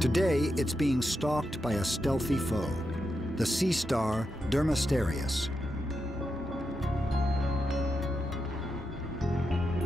Today, it's being stalked by a stealthy foe, the sea star Dermasterias.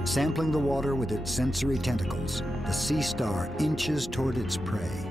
Sampling the water with its sensory tentacles, the sea star inches toward its prey.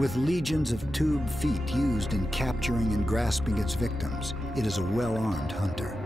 With legions of tube feet used in capturing and grasping its victims, it is a well-armed hunter.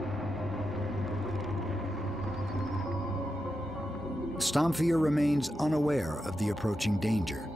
Stomphia remains unaware of the approaching danger.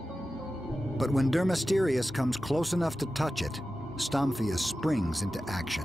But when Dermasterias comes close enough to touch it, Stomphia springs into action.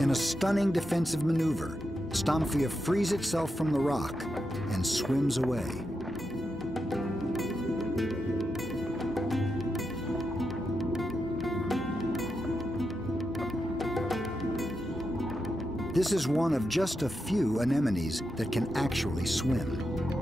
In a stunning defensive maneuver, Stomphia frees itself from the rock and swims away. This is one of just a few anemones that can actually swim.